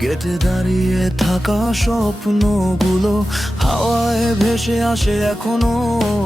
মাঠে দাঁড়িয়ে থাকা স্বপ্নগুলো হাওয়ায় ভেসে আসে এখনও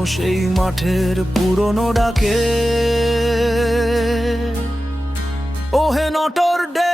সেই মাঠের পুরনো ডাকে। ওহে নটর ডে!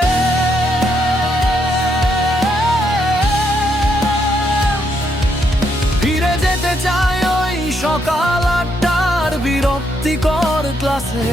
ফিরে যেতে চাই ওই সকাল আটটার বিরক্তিকর ক্লাসে।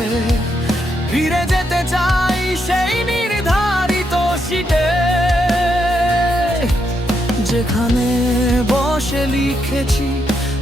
ফিরে যেতে চাই সেই নির্ধারিত সিটে যেখানে বসে লিখেছি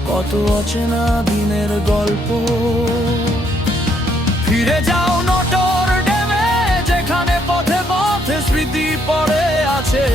কত অচেনা দিনের গল্প। ফিরে যাও নটর ডেমে যেখানে পথে পথে স্মৃতি পড়ে আছে।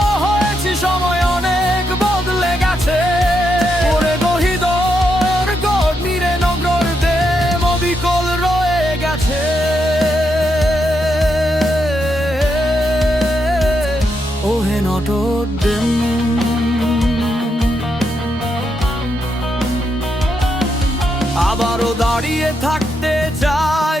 আবারও দাঁড়িয়ে থাকতে চাই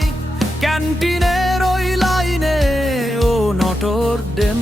ক্যান্টিনের ওই লাইনে, ও নটর ডেম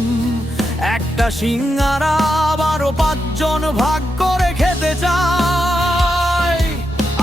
একটা সিঙ্গারা আবারও পাঁচজন ভাগ করে খেতে চাই।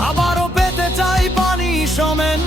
আবারও পেতে চাই পানি সমেন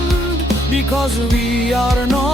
বিকজ উই আর নট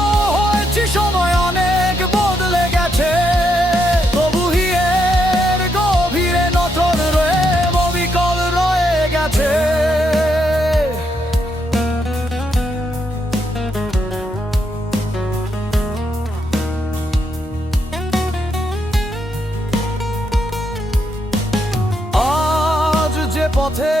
পথে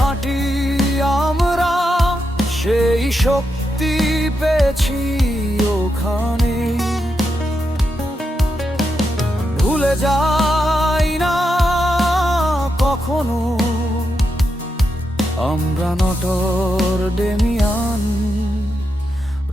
হাঁটি আমরা, সেই শক্তি পেয়েছি ওখানে। ভুলে যাই না কখনো, আমরা নটর ডেমিয়ান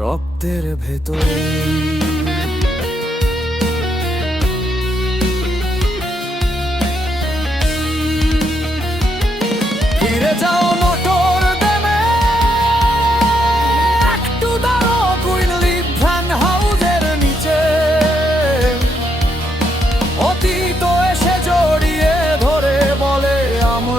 রক্তের ভেতরে।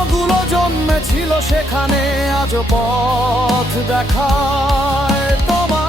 স্বপ্নগুলো জন্মেছিল সেখানে আজ পথ দেখায় তোমার